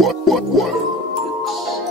what, what, what?